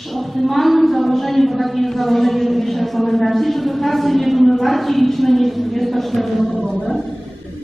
przy optymalnym założeniu, bo takie jest założenie również rekomendacji, żeby klasy nie były bardziej liczne niż 24-osobowe.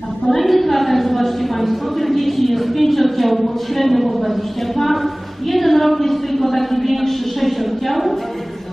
A w kolejnych latach, zobaczcie Państwo, tych dzieci jest 5 oddziałów od średnio po 22, jeden rok jest tylko taki większy, 6 oddziałów,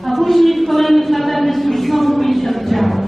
a później w kolejnych latach jest już znowu 5 oddziałów.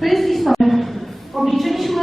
To jest istotne. Obliczyliśmy,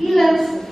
ile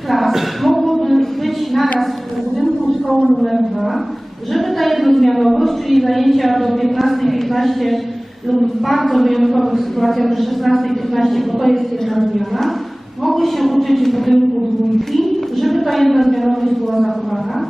klas mogłoby być naraz w budynku szkoły numer 2, żeby ta jednozmianowość, czyli zajęcia do 15-15 lub w bardzo wyjątkowych sytuacjach do 16-15, bo to jest jedna zmiana, mogły się uczyć w budynku dwójki, żeby ta jedna zmianowość była zachowana.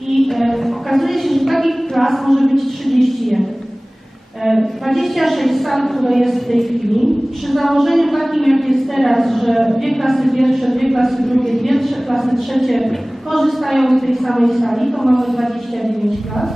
I e, okazuje się, że takich klas może być 31. E, 26 sal, które jest w tej chwili, przy założeniu takim, jak jest teraz, że dwie klasy pierwsze, dwie klasy drugie, dwie trzy klasy trzecie korzystają z tej samej sali, to mamy 29 klas.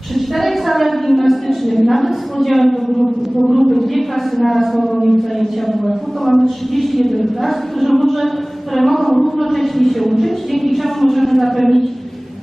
Przy czterech salach gimnastycznych, nawet z podziałem do, grup, do grupy, dwie klasy naraz mogą mieć zajęcia WF-u, to mamy 31 klas, które, może, które mogą równocześnie się uczyć, dzięki czemu możemy zapewnić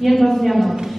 jednozmianowość.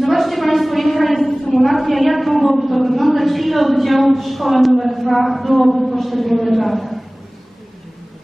Zobaczcie Państwo, jaka jest symulacja, jak mogłoby to wyglądać, ile oddziałów w szkole numer 2 byłoby poszczególnych latach.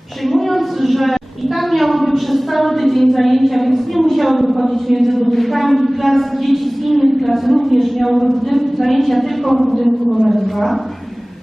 Przyjmując, że i tak miałoby przez cały tydzień zajęcia, więc nie musiałoby chodzić między budynkami klas, dzieci z innych klas również budynku, zajęcia tylko w budynku numer 2,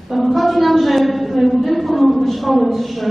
to wychodzi nam, że w budynku szkoły 3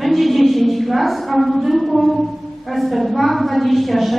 będzie 10 klas, a w budynku SP2 26,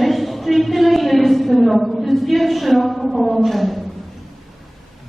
czyli tyle, ile jest w tym roku. To jest pierwszy rok po połączeniu.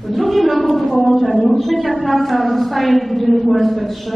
W drugim roku po połączeniu trzecia klasa zostaje w budynku SP3.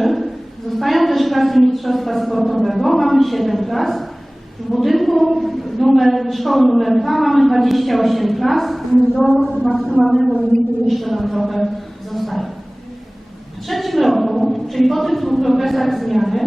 Zostają też klasy mistrzostwa sportowego. Mamy 7 klas. W budynku numer, szkoły numer 2 mamy 28 klas, do maksymalnego limitu jeszcze nam trochę zostaje. W trzecim roku, czyli po tych dwóch okresach zmiany,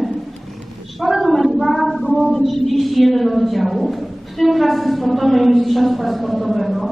w szkole numer 2 byłoby 31 oddziałów, w tym klasy sportowe i mistrzostwa sportowego,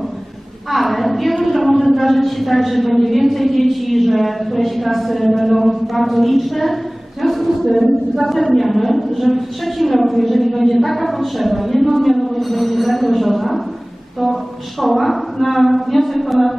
ale wiemy, że może zdarzyć się tak, że będzie więcej dzieci, że któreś klasy będą bardzo liczne. W związku z tym zapewniamy, że w trzecim roku, jeżeli będzie taka potrzeba, jednozmianowość będzie zagrożona, to szkoła na wniosek pana,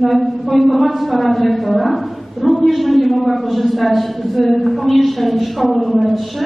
na, po informacji pana dyrektora również będzie mogła korzystać z pomieszczeń szkoły numer 3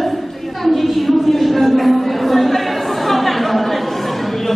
i tam dzieci również będą mogły korzystać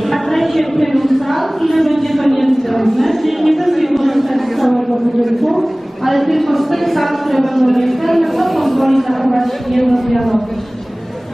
z zakresie tylu sal, ile będzie to niezbędne, czyli nie będzie korzystać z całego budynku, ale tylko z tych sal, które będą niezbędne, co pozwoli zachować jednozmianowość.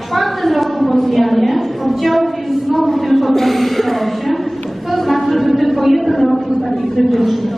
W czwartym roku po zmianie oddziałów jest znowu tylko 28, to znaczy, że tylko jeden rok jest taki krytyczny.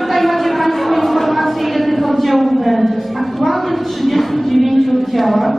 Tutaj macie Państwo informację, ile tych oddziałów będzie. Z aktualnych 39 oddziałach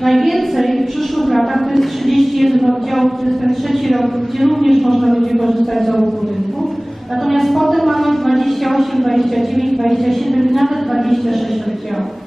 najwięcej w przyszłych latach to jest 31 oddziałów, to jest ten trzeci rok, gdzie również można będzie korzystać z obu budynków. Natomiast potem mamy 28, 29, 27 i nawet 26 oddziałów.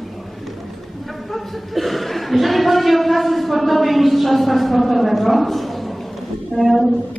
Jeżeli chodzi o klasy sportowe i mistrzostwa sportowego,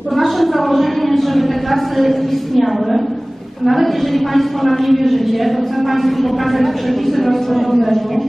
to naszym założeniem jest, żeby te klasy istniały. Nawet jeżeli Państwo nam nie wierzycie, to chcę Państwu pokazać przepisy w rozporządzeniu,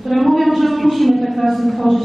które mówią, że musimy te klasy tworzyć,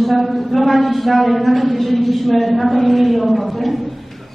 prowadzić dalej, nawet jeżeli byśmy na to nie mieli ochoty,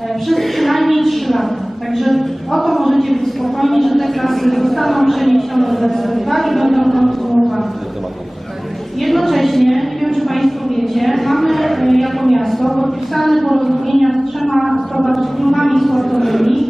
e, przez przynajmniej 3 lata. Także o to możecie być spokojni, że te klasy zostaną przeniesione do SRK i będą kontynuowane. Jednocześnie, nie wiem czy Państwo wiecie, mamy e, jako miasto podpisane porozumienia z trzema klubami sportowymi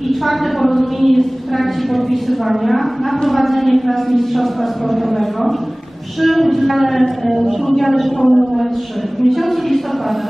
i czwarte porozumienie jest w trakcie podpisywania na prowadzenie klas mistrzostwa sportowego przy udziale, e, przy udziale szkoły nr 3. W miesiącu listopada,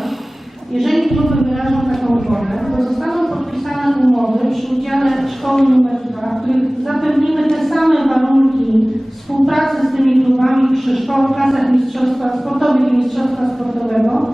jeżeli kluby wyrażą taką wolę, to zostaną podpisane umowy przy udziale szkoły nr 2, w których zapewnimy te same warunki współpracy z tymi klubami przy szkołach, klasach mistrzostwa sportowych i mistrzostwa sportowego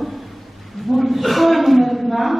w szkole nr 2.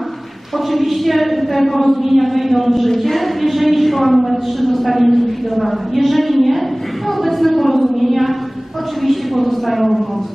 Oczywiście te porozumienia wejdą w życie, jeżeli szkoła nr 3 zostanie zlikwidowana. Jeżeli nie, to obecne porozumienia oczywiście pozostają w mocy.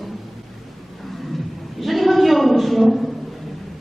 Jeżeli chodzi o uczniów,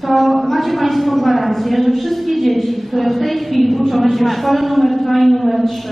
to macie Państwo gwarancję, że wszystkie dzieci, które w tej chwili uczą się w szkole nr 2 i nr 3,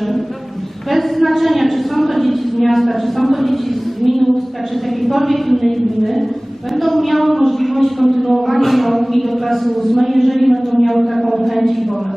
bez znaczenia, czy są to dzieci z miasta, czy są to dzieci z gminy Ustka, czy z jakiejkolwiek innej gminy, będą miały możliwość kontynuowania nauki do klasy ósmej, jeżeli będą miały taką chęć i wolę.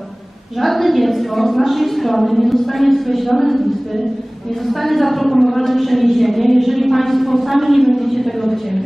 Żadne dziecko z naszej strony nie zostanie skreślone z listy, nie zostanie zaproponowane przeniesienie, jeżeli Państwo sami nie będziecie tego chcieli.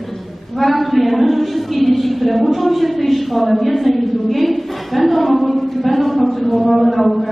Gwarantujemy, że wszystkie dzieci, które uczą się w tej szkole w jednej i drugiej, będą, mogły, będą kontynuowały naukę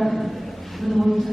w dwójce.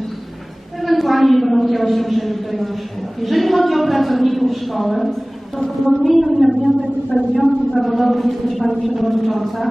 Ewentualnie nie będą chciały się przenieść do innej szkoły. Jeżeli chodzi o pracowników szkoły, to w porozumieniu na wniosek związków zawodowych jest też Pani Przewodnicząca,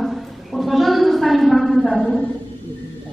utworzony zostanie kandydatów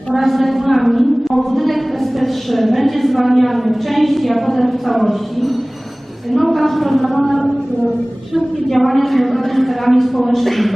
oraz regulamin budynek ST3 będzie zwalniany w części, a potem w całości. Sprowadzono e, wszystkie działania związane z celami społecznymi.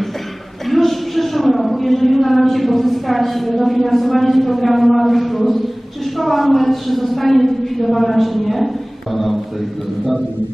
Już w przyszłym roku, jeżeli uda nam się pozyskać dofinansowanie z programu Malusz Plus, czy szkoła numer 3 zostanie zlikwidowana, czy nie, Pana w tej prezentacji,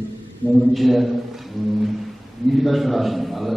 mianowicie mm, nie widać wyraźnie, ale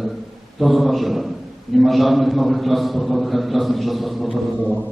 to zobaczyłem. Nie ma żadnych nowych klas sportowych, ani klas mistrzostwa sportowego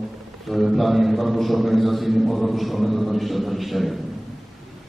w planie funduszy organizacyjnym od roku szkolnego 2021.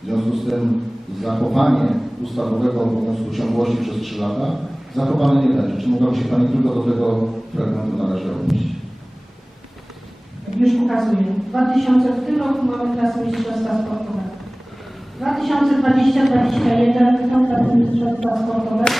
W związku z tym zachowanie ustawowego obowiązku ciągłości przez 3 lata zachowane nie będzie. Czy mogłaby się Pani tylko do tego fragmentu na razie odnieść? już pokazuję. W 2000 w tym roku mamy klasę mistrzostwa sportowego. 2020-2021 są klasy mistrzostwa sportowego,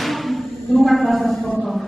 druga klasa sportowa.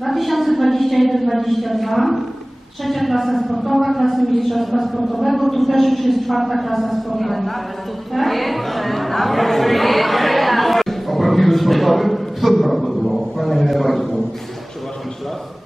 2021-2022 trzecia klasa sportowa, klasy mistrzostwa sportowego, tu też już jest czwarta klasa sportowa. Tak? O profilu sportowym? Roku to było? Panie Wojtku.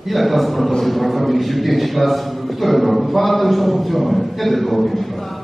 Ile klas sportowych prowadziliście? Pięć klas w którym roku? Dwa lata już to funkcjonuje. Kiedy było pięć klas?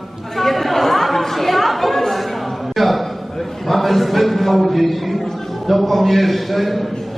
Mamy zbyt mało dzieci do pomieszczeń,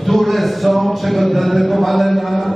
które są czego dedykowane na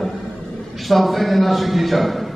kształcenie naszych dzieciaków.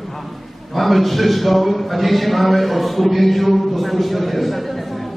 Mamy trzy szkoły, a dzieci mamy od 105 do 140.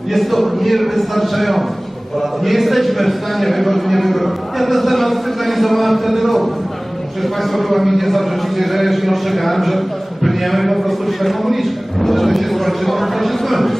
Jest to niewystarczające. Nie jesteśmy w stanie wygodzić, nie wygodzić. Ja ten temat sygnalizowałem wtedy roku. Przecież Państwo chyba mi nie zarzucicie, że ja się ostrzegałem, że brniemy po prostu w ślepą uliczkę. Żeby się skończyło, to się skończy.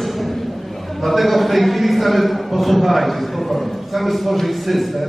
Dlatego w tej chwili chcemy, posłuchajcie, spokojnie, chcemy stworzyć system,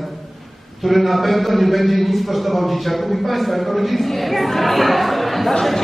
który na pewno nie będzie nic kosztował dzieciaków i Państwa jako rodziców.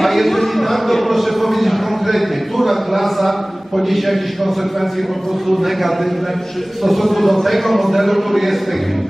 A jeżeli tak, to proszę powiedzieć konkretnie, która klasa poniesie jakieś konsekwencje po prostu negatywne w stosunku do tego modelu, który jest w tej chwili.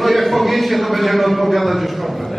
No jak powiecie, to będziemy odpowiadać już konkretnie.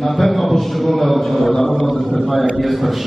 Na pewno poszczególne oddziały, zarówno ZPF, jak i SP3,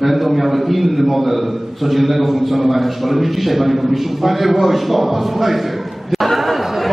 będą miały inny model codziennego funkcjonowania w szkole niż dzisiaj, Panie Burmistrzu. Panie Wojsko, posłuchajcie.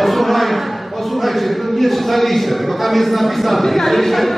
Posłuchajcie, posłuchajcie, to nie czytaliście, tylko tam jest napisane. Jeżeli.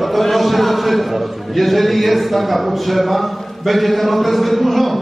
No to proszę doczytać. Jeżeli jest taka potrzeba, będzie ten okres wydłużony.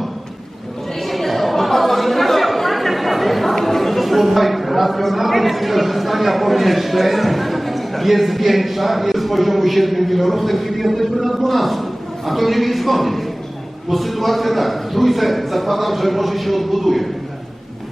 Słuchajcie, racjonalność wykorzystania pomieszczeń jest większa, jest z poziomu 7 milionów, w tej chwili jesteśmy na 12. A to nie jest koniec. Bo sytuacja tak, w trójce zakładam, że może się odbuduje.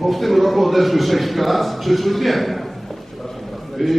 Bo w tym roku odeszły 6 klas, przyszły dwie.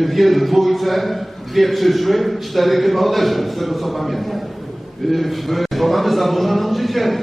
Dwie w dwójce, dwie przyszły, cztery chyba odeszły, z tego co pamiętam. Yy, w- Bo mamy za dużo nauczycieli.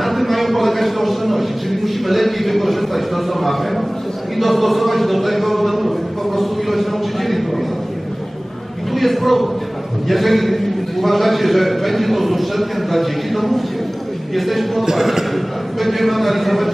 Na tym mają polegać te oszczędności, czyli musimy lepiej wykorzystać to, co mamy i dostosować do tego no, po prostu ilość nauczycieli. I tu jest problem. Jeżeli uważacie, że będzie to z uszczerbkiem dla dzieci, to mówcie. Jesteśmy otwarci. Będziemy analizować.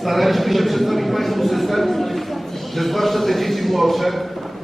Staraliśmy się przedstawić Państwu system, że zwłaszcza te dzieci młodsze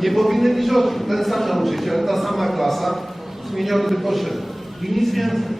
nie powinny mieć odczuć. Ten sam nauczyciel, ta sama klasa, zmieniony tylko. I nic więcej.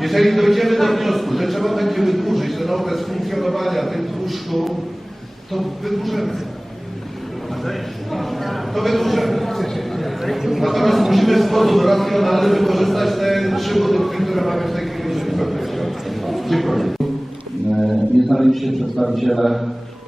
Jeżeli dojdziemy do wniosku, że trzeba będzie wydłużyć ten okres funkcjonowania tych dwóch szkół, to wydłużymy. To wydłużymy. Natomiast musimy w sposób racjonalny wykorzystać te trzy budynki, które mamy w tej chwili. Dziękuję. E, Nie znaleźli się przedstawiciele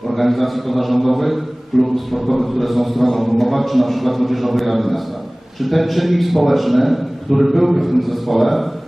organizacji pozarządowych, klubów sportowych, które są stroną w umowach, czy na przykład Młodzieżowej Rady Miasta. Czy ten czynnik społeczny, który byłby w tym zespole,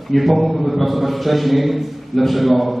nie pomógłby wypracować wcześniej lepszego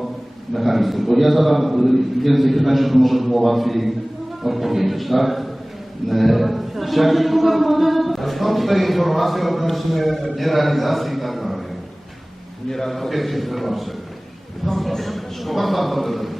mechanizmu? Bo ja zadam więcej pytań, żeby może było łatwiej odpowiedzieć, tak? E, Chciałem... A skąd te informacje odnośnie nierealizacji i tak dalej? Nierealizacji. No mam tam to informacje.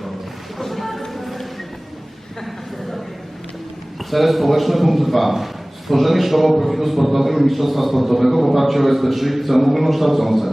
Cele społeczne punkt 2. Stworzenie szkoły profilu sportowym i mistrzostwa sportowego w oparciu o SP3 i cele ogólnokształcące.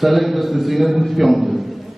Cele inwestycyjne punkt 5.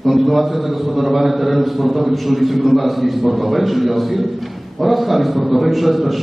Kontynuacja zagospodarowania terenów sportowych przy ulicy Grunwaldzkiej Sportowej, czyli OSIR oraz hali sportowej przy SP3.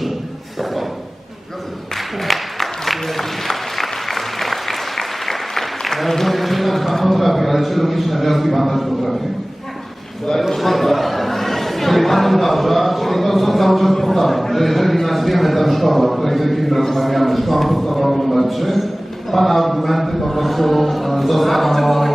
Ja rozumiem, że pan potrafi, ale czy logiczne wnioski pan też potrafi? Czyli pan uważa, czyli to co cały czas powtarzam, że jeżeli nazwiemy tę szkołę, o której w tej chwili rozmawiamy, szkołą podstawową numer 3, pana argumenty po prostu zostaną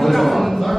wycofane, tak?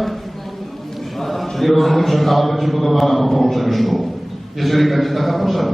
Czyli rozumiem, że hala będzie budowana po połączeniu szkół. Jeżeli będzie taka potrzeba.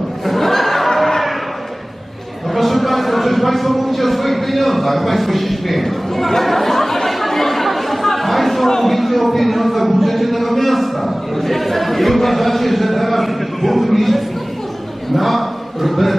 No proszę Państwa, przecież Państwo mówicie o swoich pieniądzach, Państwo się śmieją. Państwo mówicie o pieniądzach w budżecie tego miasta. I uważacie, że teraz burmistrz ma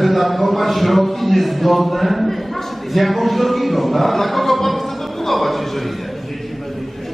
wydatkować środki niezgodne z jakąś logiką, tak? Dla kogo pan chce to budować, jeżeli nie?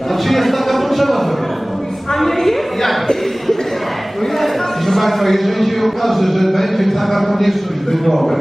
Znaczy jest taka potrzeba tego. Jak? Proszę Państwa, jeżeli się okaże, że będzie taka konieczność budowy,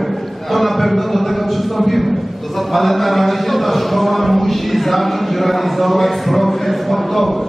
to na pewno do tego przystąpimy. Ale na razie ta szkoła musi zacząć realizować profil sportowy.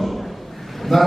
Na,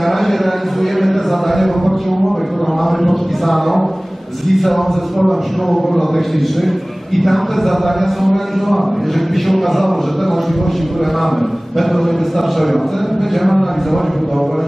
na razie realizujemy te zadania w oparciu o umowę, którą mamy podpisaną z liceum zespołem szkół ogólnotechnicznych i tam te zadania są realizowane. Jeżeli by się okazało, że te możliwości, które mamy, będą niewystarczające, będziemy analizować budowę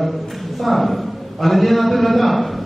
sali. Ale nie na tym etapie.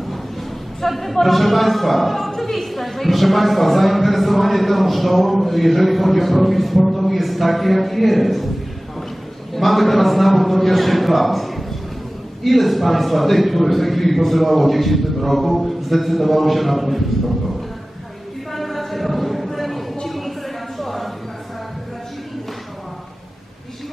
Proszę Państwa. Proszę Państwa, zainteresowanie tą szkołą, jeżeli chodzi o profil sportowy, jest takie, jaki jest. Mamy teraz nabór do pierwszej klasy. Ile z Państwa, tych, których w tej chwili posyłało dzieci w tym roku, zdecydowało się na profil sportowy?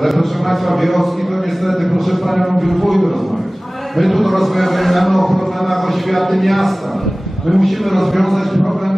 Ale proszę Państwa, wioski to niestety, proszę Panią, pójdę rozmawiać. My tu rozmawiamy o problemach oświaty miasta. My musimy rozwiązać problem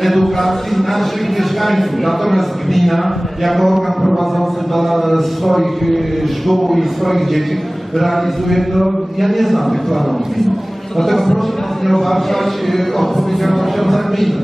edukacji naszych mieszkańców. Natomiast gmina, jako organ prowadzący dla swoich y, szkół i swoich dzieci, realizuje to, ja nie znam tych planów gminy. Dlatego proszę nas nie obarczać y, odpowiedzialnością za gminę.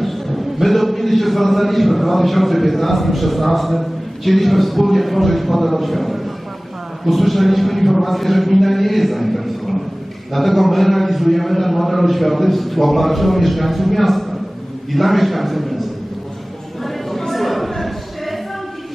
My do gminy się zwracaliśmy w 2015-2016. Chcieliśmy wspólnie tworzyć model oświaty. Usłyszeliśmy informację, że gmina nie jest zainteresowana. Dlatego my realizujemy ten model oświaty w oparciu o mieszkańców miasta i dla mieszkańców miasta.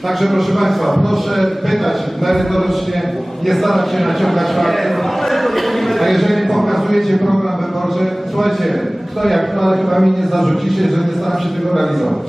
Także proszę Państwa, proszę pytać merytorycznie, nie starać się naciągać fakty. A jeżeli pokazujecie program wyborczy, słuchajcie, kto jak kto, ale chyba mi nie zarzucicie, że nie staram się tego realizować.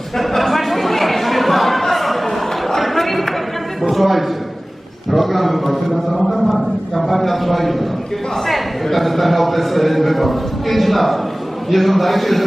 Posłuchajcie, program wyborczy na całą kampanię. Kampania trwa ile? Ten, ten okres e, wyborczy. Pięć lat. Nie żądajcie, że...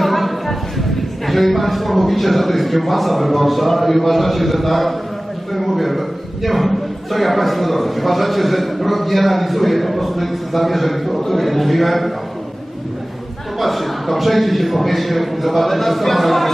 Jeżeli Państwo mówicie, że to jest kiełbasa wyborcza i uważacie, że tak, to mówię, nie mam. Co ja Państwu zrobię? Uważacie, że nie realizuję po prostu zamierzeń, o których mówiłem? To patrzcie, to przejdźcie się po mieście i są realizowane.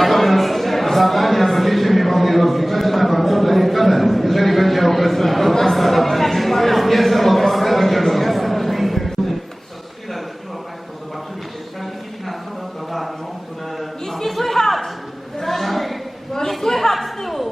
Natomiast zadania będziecie mnie mogli rozliczać na końcu tej kadencji. Jeżeli będzie okres Państwa, jestem otwarty, będziemy rozmawiać. Przez chwilę już było Państwo zobaczyliście wskaźniki finansowe w które... nic nie słychać! Nie słychać z tyłu!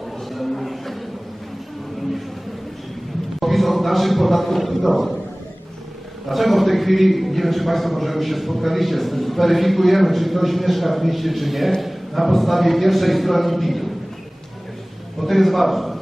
opis od naszych podatków dochodów. Dlaczego w tej chwili, nie wiem czy Państwo może już się spotkaliście z tym, weryfikujemy, czy ktoś mieszka w mieście, czy nie, na podstawie pierwszej strony PIT-u. Bo to jest ważne.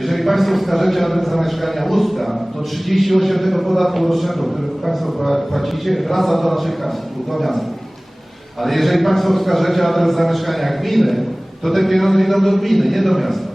Jeżeli Państwo wskażecie adres zamieszkania Ustka, to 38 tego podatku rocznego, który Państwo pła- płacicie, wraca do naszej kasy, do miasta. Ale jeżeli Państwo wskażecie adres zamieszkania gminy, to te pieniądze idą do gminy, nie do miasta.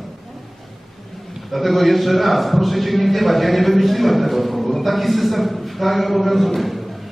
Dlatego jeszcze raz, proszę się nie gniewać, ja nie wymyśliłem tego fondu. No taki system w kraju obowiązuje.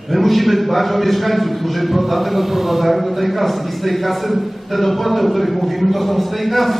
My musimy dbać o mieszkańców, którzy podatek odprowadzają do tej kasy. I z tej kasy te dopłaty, o których mówimy, to są z tej kasy.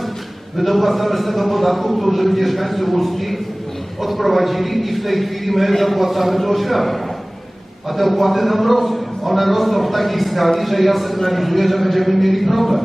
My dopłacamy z tego podatku, który mieszkańcy Łuski odprowadzili i w tej chwili my dopłacamy do oświaty. A te opłaty nam rosną. One rosną w takiej skali, że ja sygnalizuję, że będziemy mieli problem.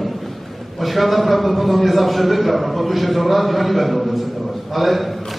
Oświata prawdopodobnie zawsze wygra, no bo tu się radni, oni będą decydować. Ale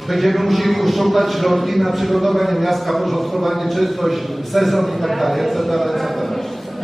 będziemy musieli uszczuplać środki na przygotowanie miasta, porządkowanie, czystość, sezon i tak dalej, etc., etc.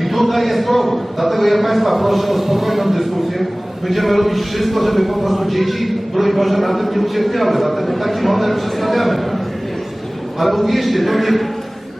I tutaj jest problem. Dlatego ja Państwa proszę o spokojną dyskusję. Będziemy robić wszystko, żeby po prostu dzieci, broń Boże, na tym nie ucierpiały. Dlatego taki model przedstawiamy. Ale uwierzcie, to nie,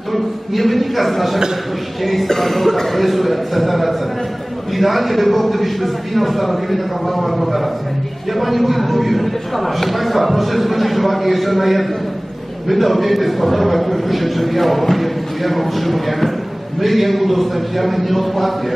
to nie wynika z naszego kościeństwa, zakresu, etc., etc. Idealnie by było, gdybyśmy z gminą stanowili taką małą aglomerację. Ja Pani mówię, mówię. Proszę Państwa, proszę zwrócić uwagę jeszcze na jedno. My te obiekty sportowe, które tu się przewijało, je budujemy, utrzymujemy, my je udostępniamy nieodpłatnie.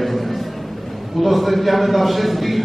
Udostępniamy dla wszystkich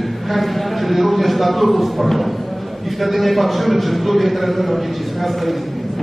czyli również dla klubów sportowych. I wtedy nie patrzymy, czy w klubie trenują dzieci z miasta i z gminy.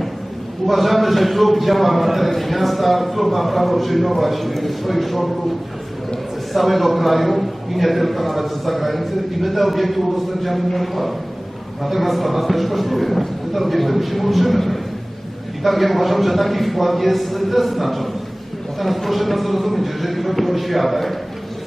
Uważamy, że klub działa na terenie miasta, klub ma prawo przyjmować e, swoich członków z całego kraju i nie tylko nawet z zagranicy i my te obiekty udostępniamy nieodpłatnie. Natomiast to nas też kosztuje. My te obiekty musimy utrzymać. I tak ja uważam, że taki wkład jest też znaczący. Natomiast proszę nas zrozumieć, jeżeli chodzi o światek,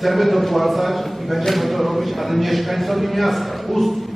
chcemy dopłacać i będziemy to robić, ale mieszkańcowi miasta, ustrój.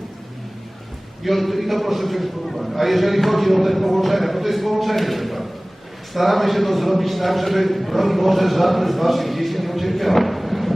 I, to proszę wziąć pod uwagę. A jeżeli chodzi o te połączenia, to to jest połączenie chyba. Staramy się to zrobić tak, żeby, broń Boże, żadne z Waszych dzieci nie ucierpiało.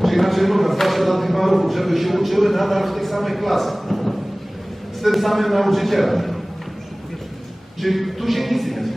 Czy inaczej mówiąc, zwłaszcza dla tych maluchów, żeby się uczyły nadal w tych samych klasach. Z tym samym nauczycielem. Czyli tu się nic nie zmieni.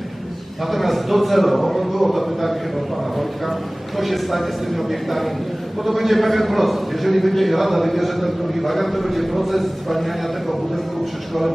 Natomiast docelowo, bo było to pytanie chyba od Pana Wojtka, co się stanie z tymi obiektami, bo to będzie pewien proces. Jeżeli będzie Rada wybierze ten drugi wariant, to będzie proces zwalniania tego budynku przy szkole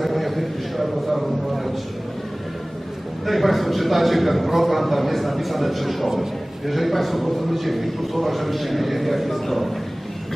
zajmuje w szkoła podstawowa 3. No i Państwo czytacie ten program, tam jest napisane przedszkole. Jeżeli Państwo pozwolicie w kilku słowach, żebyście wiedzieli, jak jest to.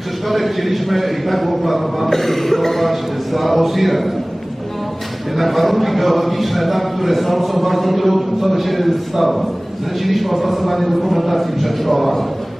Przedszkole chcieliśmy i tak było planowane wybudować za OSIRem. Jednak warunki geologiczne tam, które są, są bardzo trudne. Co by się stało? Zleciliśmy opracowanie dokumentacji przedszkola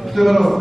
w tym roku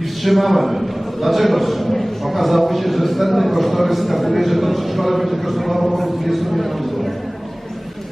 i wstrzymałem to. Dlaczego wstrzymałem? Okazało się, że wstępny kosztorys wskazuje, że to przedszkole będzie kosztowało około 20 milionów złotych.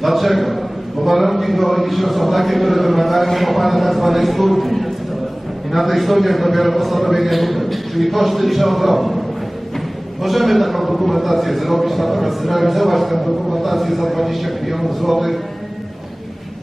Dlaczego? Bo warunki geologiczne są takie, które wymagają kopania tak zwanej studni. I na tej studiach dopiero postanowienie budynku. Czyli koszty przeogromne. Możemy taką dokumentację zrobić, natomiast zrealizować tę dokumentację za 20 milionów złotych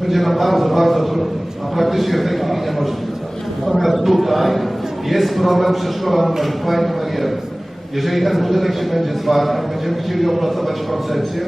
będzie nam bardzo, bardzo trudno, a praktycznie w tej chwili niemożliwe. Natomiast tutaj jest problem przedszkola numer 2 i numer 1. Jeżeli ten budynek się będzie zwalniał, będziemy chcieli opracować koncepcję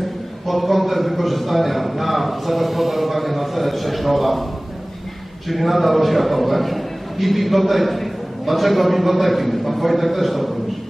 pod kątem wykorzystania na zagospodarowanie na cele przedszkola, czyli nadal oświatowe i biblioteki. Dlaczego biblioteki? Pan Wojtek też to poruszył.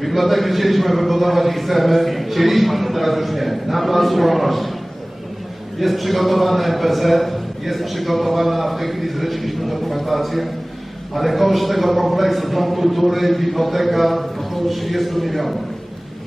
Bibliotekę chcieliśmy wybudować i chcemy, chcieliśmy, teraz już nie, na Placu Wolności. Jest przygotowany MPZ, jest przygotowana, w tej chwili zleciliśmy dokumentację, ale koszt tego kompleksu Dom Kultury, biblioteka około 30 milionów.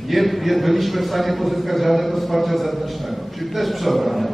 Nie, nie byliśmy w stanie pozyskać żadnego wsparcia zewnętrznego, czyli też przeograne.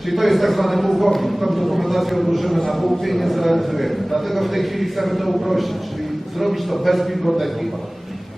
Czyli to jest tak zwany półgłownik. Tą dokumentację odłożymy na półkę i nie zrealizujemy. Dlatego w tej chwili chcemy to uprościć, czyli zrobić to bez biblioteki,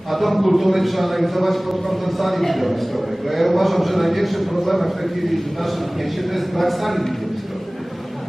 a dom kultury przeanalizować pod kątem sali widowiskowej. Bo ja uważam, że największym problemem w tej chwili w naszym mieście to jest brak sali widowiskowej.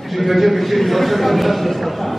Czyli będziemy chcieli zaczynać,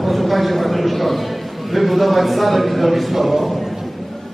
posłuchajcie Panie Ryszkowski, wybudować salę widowiskową.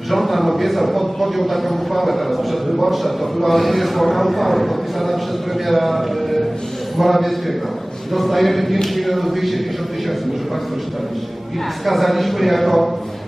Rząd nam obiecał, pod, podjął taką uchwałę teraz przedwyborcza, to była, jest forma uchwały podpisana przez premiera e, Morawieckiego. Dostajemy 5 milionów 250 tysięcy, może Państwo czytaliście. I wskazaliśmy jako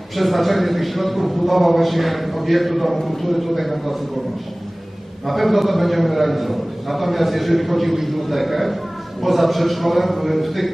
przeznaczenie tych środków budowa właśnie obiektu Domu Kultury tutaj na Placu Wolności. Na pewno to będziemy realizować. Natomiast jeżeli chodzi o bibliotekę, poza przedszkolem, w- tych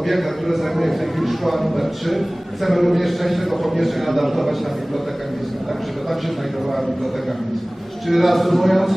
obiektach, które zajmuje w tej chwili szkoła numer 3, chcemy również część tego pomieszczenia adaptować na bibliotekę miejską, tak, żeby tam się znajdowała biblioteka miejska. Czyli reasumując,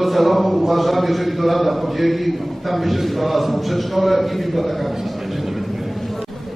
docelowo uważam, jeżeli to Rada podzieli, tam by się znalazło przedszkole i biblioteka miejska.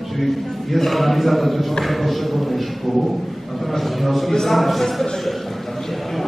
Czyli jest analiza dotycząca poszczególnych szkół, natomiast wnioski są,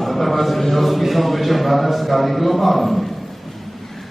natomiast wnioski są wyciągane w skali globalnej.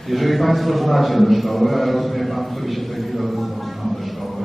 Jeżeli Państwo znacie tę szkołę, a rozumie Pan, który się w tej chwili zna tę szkołę,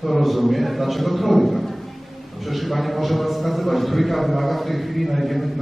to rozumie, dlaczego trójka. To przecież chyba nie może nas wskazywać. Trójka wymaga w tej chwili,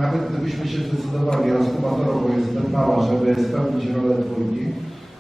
nawet gdybyśmy się zdecydowali, a skubatowo jest zbyt mała, żeby spełnić rolę dwójki,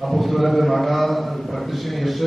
a powtórę wymaga praktycznie jeszcze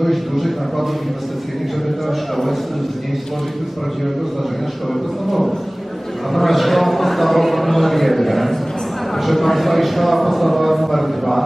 dość dużych nakładów inwestycyjnych, żeby tę szkołę z, niej stworzyć z prawdziwego zdarzenia szkoły podstawowej. Natomiast szkoła podstawowa numer jeden, proszę Państwa, i szkoła podstawowa numer dwa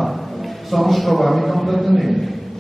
są szkołami kompletnymi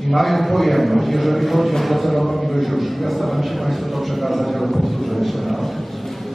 i mają pojemność, jeżeli chodzi o docelową ilość uczniów. Ja staram się Państwu to przekazać, ale powtórzę jeszcze raz.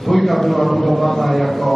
Dwójka była budowana jako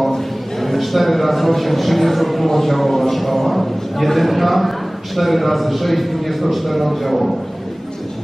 y, 4 razy 8 30-oddziałowa szkoła, jedynka 4 razy 6 24-oddziałowa.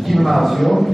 Gimnazjum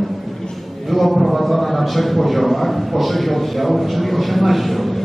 było prowadzone na trzech poziomach, po 6 oddziałów, czyli 18 oddziałów.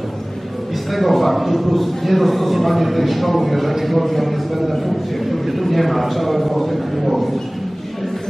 I z tego faktu, plus niedostosowanie tej szkoły, jeżeli chodzi o niezbędne funkcje, których tu nie ma, trzeba było z tym wyłożyć,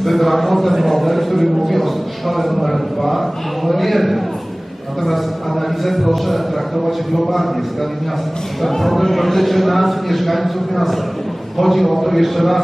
wybrano ten model, który mówi o szkole numer 2 i numer 1. Natomiast analizę proszę traktować globalnie, w skali miasta. Ten problem dotyczy nas, mieszkańców miasta. Chodzi o to, jeszcze raz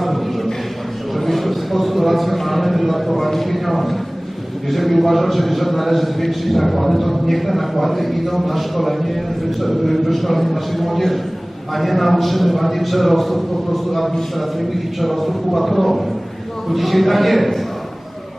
żebyśmy w sposób racjonalny wydatkowali pieniądze. Jeżeli uważam, że, należy zwiększyć nakłady, to niech te nakłady idą na szkolenie, wyszkolenie naszej młodzieży, a nie na utrzymywanie przerostów po prostu administracyjnych i przerostów kubatorowych. Bo dzisiaj tak jest.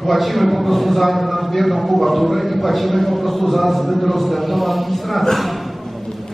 Płacimy po prostu za nadmierną kubaturę i płacimy po prostu za zbyt rozległą administrację.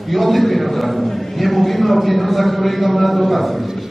I o tych pieniądzach. Nie mówimy o pieniądzach, które idą na edukację.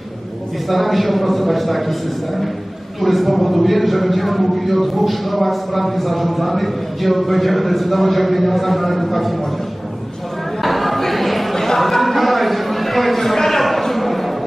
I staramy się opracować taki system, który spowoduje, że będziemy mówili o dwóch szkołach sprawnie zarządzanych, gdzie będziemy decydować o pieniądzach na edukację młodzieży.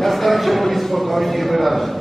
Ja staram się mówić spokojnie i wyraźnie.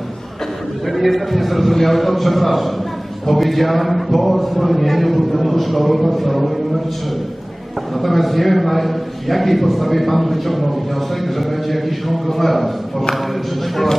Jeżeli jestem niezrozumiały, to przepraszam. Powiedziałem po zwolnieniu budynku szkoły podstawowej nr 3. Natomiast nie wiem na jakiej podstawie Pan wyciągnął wniosek, że będzie jakiś konglomerat tworzony przedszkola.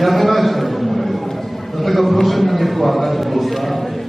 Ja wyraźnie to mówię. Dlatego proszę mi nie wkładać w usta.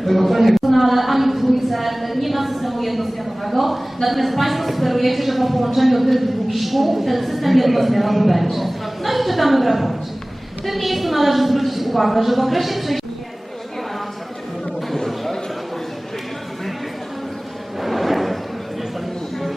Tego to nie doskonale ani w dwójce nie ma systemu jednozmianowego, natomiast Państwo sugerujecie, że po połączeniu tych dwóch szkół ten system jednozmianowy będzie. No i czytamy w raporcie. W tym miejscu należy zwrócić uwagę, że w okresie przejścia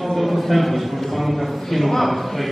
Mogę udostępnić, może panu Kawickiemu tutaj.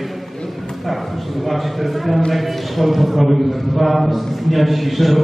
Tak, proszę zobaczyć, to jest plan lekcji szkoły podstawowej numer 2 z dnia dzisiejszego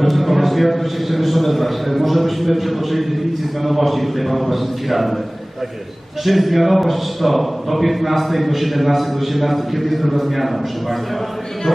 ja tu się chciałem jeszcze odezwać. E, Może byśmy przetoczyli definicję zmianowości tutaj Pan Właścicielski Radny. Czy zmianowość to do 15, do 17, do 18, kiedy jest druga zmiana, proszę Państwa? To,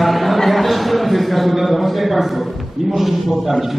tak, ale ja też chcę, to jest każdą wiadomość, jak Państwo, nie możemy się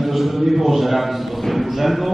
to, żeby to nie było, że radni są z urzędu,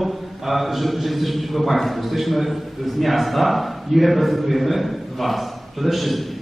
że, że jesteśmy przeciwko Państwu. Jesteśmy z miasta i reprezentujemy Was, przede wszystkim.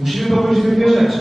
Musimy powiedzieć te dwie rzeczy.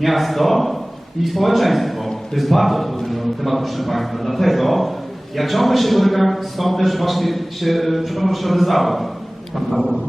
Miasto i społeczeństwo. To jest bardzo trudny temat, proszę Państwa. Dlatego ja ciągle się borykam, stąd też właśnie się, e, przepraszam, że się odezwałem.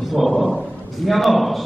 Słowo. Zmianowość.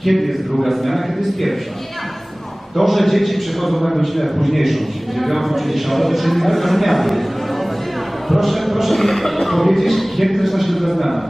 Kiedy jest druga zmiana, kiedy jest pierwsza? To, że dzieci przychodzą na godzinę późniejszą, 9 czy 10, to już zmiana. Proszę, proszę mi powiedzieć, kiedy zaczyna się druga zmiana?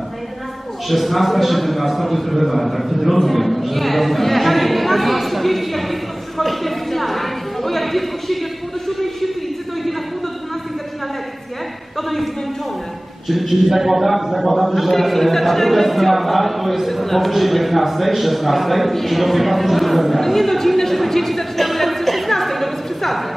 16, 17 to jest druga zmiana, tak? Wtedy rozumiem, że druga zmiana. Ale nie ma co 30, jak dziecko przychodzi te zmiany. Bo jak dziecko siedzi od pół do siódmej w świetlicy, to idzie na pół do 12 i zaczyna lekcję, to ono jest zmęczone. Czyli, czyli zakłada, zakładamy, że e, ta druga zmiana to jest powyżej 15, 16, czy do 15 że druga No zmiana. nie no dziwne, żeby dzieci zaczynały lekcję o 16, to bez przesady.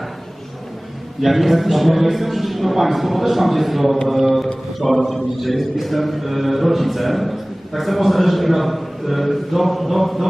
Ja nie jestem, przeciwko Państwu, bo też mam dziecko e, w szkole oczywiście, jest, jestem e, rodzicem. Tak samo zależy na, e, do, do, do,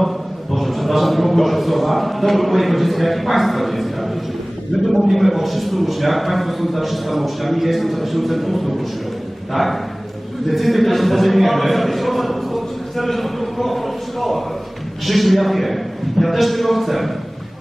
Boże, przepraszam, użyć słowa, do mojego dziecka, jak i Państwa dziecka. My tu mówimy o 300 uczniach, Państwo są za 300 uczniami, ja jestem za 1200 uczniów, tak? Decyzje, które podejmiemy, Chcemy, żeby to było w szkołach. Krzysiu, ja wiem. Ja też tego chcę.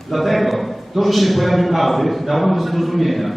Dlatego to, że się pojawił audyt, dało nam do zrozumienia.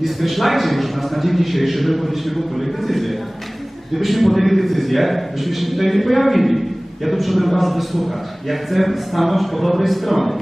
Nie skreślajcie już nas na dzień dzisiejszy, żeby podjęliśmy jakąkolwiek decyzję. Gdybyśmy podjęli decyzję, byśmy się tutaj nie pojawili. Ja tu przyszedłem Was wysłuchać. Ja chcę stanąć po dobrej stronie.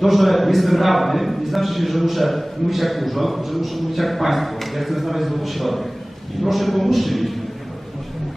To, że jestem radny, nie znaczy się, że muszę mówić jak urząd, że muszę mówić jak państwo. Ja chcę znaleźć złoty środek. I proszę pomóżcie mi.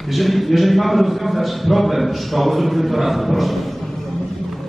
Jeżeli, jeżeli mamy rozwiązać problem szkoły, zróbmy to razem. Proszę.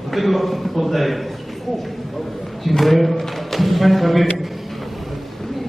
Do tego oddaję. Dziękuję. Proszę Państwa, więc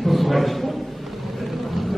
posłuchajcie.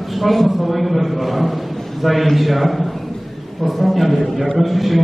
W szkole podstawowej nr 2 zajęcia ostatnia lekcja kończy się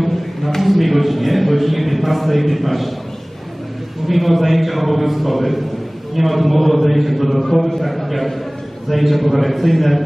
na 8 godzinie, godzinie 15.15. Mówimy o zajęciach obowiązkowych Nie ma tu mowy o zajęciach dodatkowych, takich jak zajęcia pozalekcyjne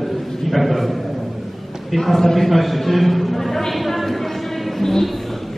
i tak dalej. 15-15, czy?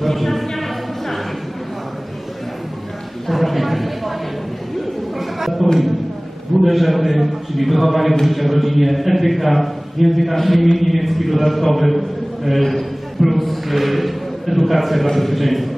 Dobrze. Dodatkowymi. WDŻ, czyli wychowanie do życia w rodzinie, etyka, języka niemie- niemiecki dodatkowy, e, plus e, edukacja dla bezpieczeństwa.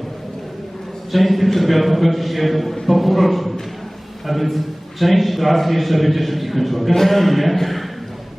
Część tych przedmiotów kończy się po półroczu, a więc część klas jeszcze będzie szybciej kończyła. Generalnie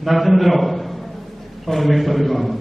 na ten rok, powiem jak to wygląda.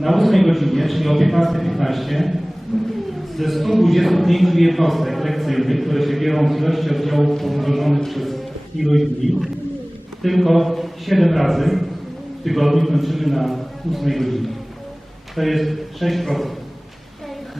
Na 8 godzinie, czyli o 15.15, ze 125 jednostek lekcyjnych, które się biorą z ilości oddziałów pomnożonych przez ilość dni, tylko 7 razy w tygodniu kończymy na 8 godzinie. To jest 6%.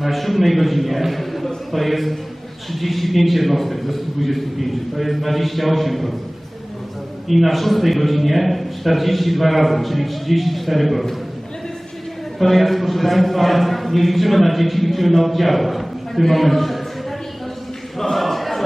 Na 7 godzinie to jest 35 jednostek ze 125, to jest 28%. I na 6 godzinie 42 razy, czyli 34%. To jest, proszę Państwa, nie liczymy na dzieci, liczymy na oddziały w tym momencie.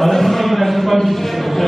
Ale proszę mi dać dokończyć, że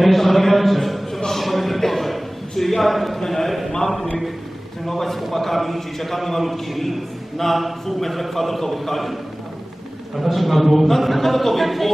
ja jeszcze dokończę. Przepraszam, panie dyrektorze. Czy ja jako trener mam trenować z chłopakami, dzieciakami malutkimi na dwóch metrach kwadratowych hali? A dlaczego na było? Na dwóch kwadratowych, bo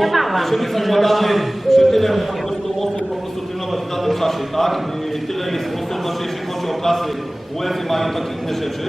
jeżeli zakładamy, że tyle po prostu osób po prostu trenować w danym czasie, tak? Y, Tyle jest osób, znaczy jeśli chodzi o klasy, UEFy mają takie inne rzeczy,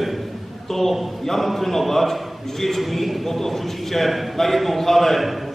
to ja mam trenować z dziećmi, bo to wrzucicie na jedną halę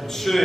trzy,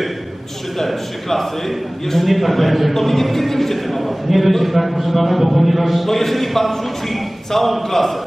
trzy te, trzy klasy, jeszcze No nie tak będzie. to my nie będziecie trenować. Nie będzie tak, proszę Pana, bo ponieważ To jeżeli Pan rzuci całą klasę,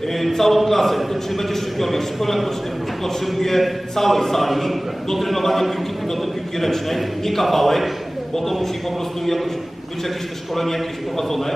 yy, całą klasę, to czy będzie szybkowie? Szybkowiak potrzebuje całej sali do trenowania piłki, do tej piłki ręcznej, nie kawałek, bo to musi po prostu jakoś być jakieś te szkolenie jakieś prowadzone.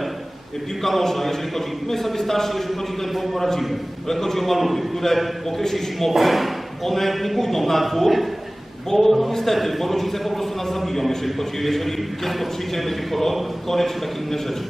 Piłka nożna, jeżeli chodzi, my sobie starsi, jeżeli chodzi, to bo poradzimy, ale chodzi o maluchy, które w okresie zimowym, one nie pójdą na dwór, bo niestety, bo rodzice po prostu nas zabiją, jeżeli chodzi, jeżeli dziecko przyjdzie, będzie chore, czy takie inne rzeczy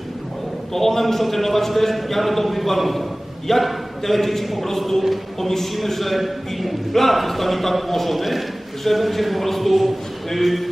to one muszą trenować też w miarę dobrych warunkach. Jak te dzieci po prostu pomieścimy, że i plan zostanie tak ułożony, że będzie po prostu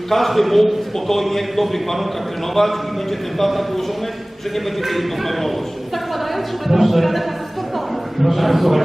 każdy mógł spokojnie w dobrych warunkach trenować i będzie ten plan tak ułożony, że nie będzie tej jednostronności. Zakładając, że będą ścigane klasy sportowe. Proszę posłuchać.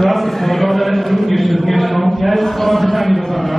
Klasy sportowe również się zmieszczą. Ja już mam pytanie do Pana.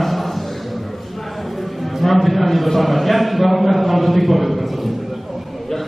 Mam pytanie do Pana. W jakich warunkach Pan do tej pory pracował? Jak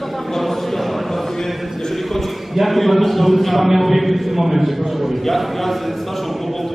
pracuję, jeżeli chodzi Jakie do dyspozycji Pan miał w tym momencie? Proszę powiedzieć. Ja, ja z naszą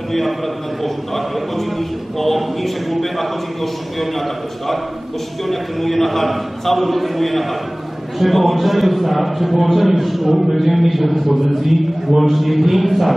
trenuję akurat na dworzu, tak? Ale chodzi mi o mniejsze grupy, a chodzi mi o szybkiorniaka też, tak? Bo szybkiorniak trenuje na hali. Cały rok trenuje na hali. Przy połączeniu, sal, przy połączeniu szkół będziemy mieć do dyspozycji łącznie 5 sal.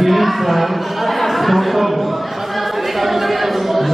5 sal sportowych.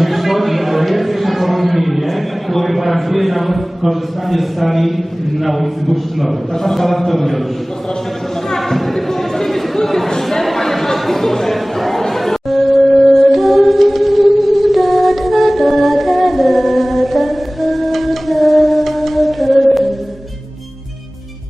Nie szkodzi, ale jest jeszcze porozumienie, które gwarantuje nam korzystanie z sali na ulicy Bursztynowej. Ta sala w pełni już.